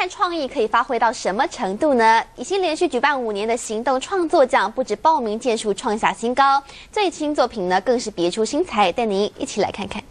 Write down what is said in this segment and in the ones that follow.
看创意可以发挥到什么程度呢？已经连续举办五年的行动创作奖，不止报名件数创下新高，最新作品呢更是别出心裁，带您一起来看看。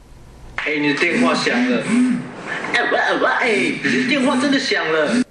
哎，你的电话响了！哎喂喂，哎，你的电话真的响了！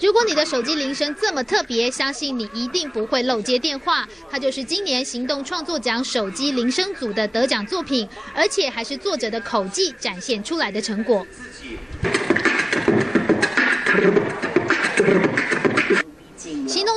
如果你的手机铃声这么特别，相信你一定不会漏接电话。它就是今年行动创作奖手机铃声组的得奖作品，而且还是作者的口技展现出来的成果。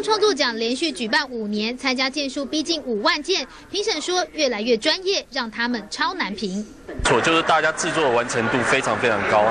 创作奖连续举办五年，参加件数逼近五万件，评审说越来越专业，让他们超难评。错，就是大家制作的完成度非常非常高，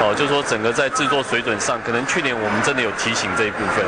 哦，就是说整个在制作水准上，可能去年我们真的有提醒这一部分，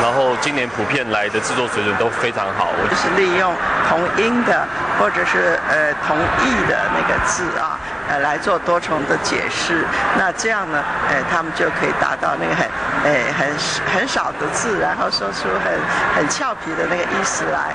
然后今年普遍来的制作水准都非常好。我就是利用同音的或者是呃同义的那个字啊，呃来做多重的解释，那这样呢，呃他们就可以达到那个很呃很很少的字，然后说出很很俏皮的那个意思来。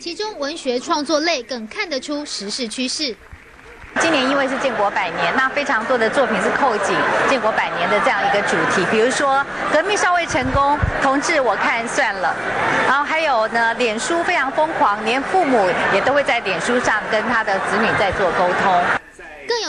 其中文学创作类更看得出时事趋势。今年因为是建国百年，那非常多的作品是扣紧建国百年的这样一个主题，比如说革命尚未成功，同志我看算了，然后还有呢，脸书非常疯狂，连父母也都会在脸书上跟他的子女在做沟通。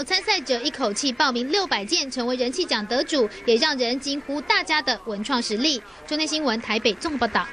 参赛者一口气报名六百件，成为人气奖得主，也让人惊呼大家的文创实力。中天新闻台北综合报道。